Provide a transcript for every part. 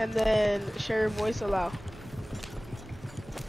and then share your voice allow.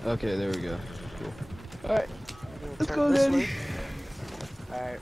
Okay, there we go. Alright, Let's go, this Danny. Alright.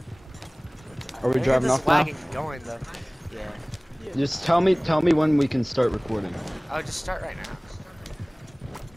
Are we driving this off now? wagon going though. Yeah. Just tell me, tell me when we can start recording. I'll just start right now.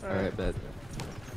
alright. Alright, bet.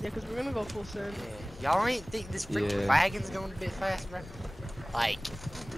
Yeah, cause we're gonna go full send. Y'all ain't think this freaking Yeah. wagon's going a bit fast, bro? Like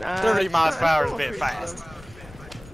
Nah, 30 miles per hour is a bit pretty fast. slow.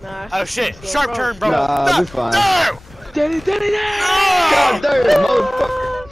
Nah, Oh shit! Sharp bro. turn, bro. Nah, no! we're fine. No! Danny, Danny, Danny! No! God damn, motherfucker!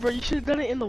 Bro, you should have done it in the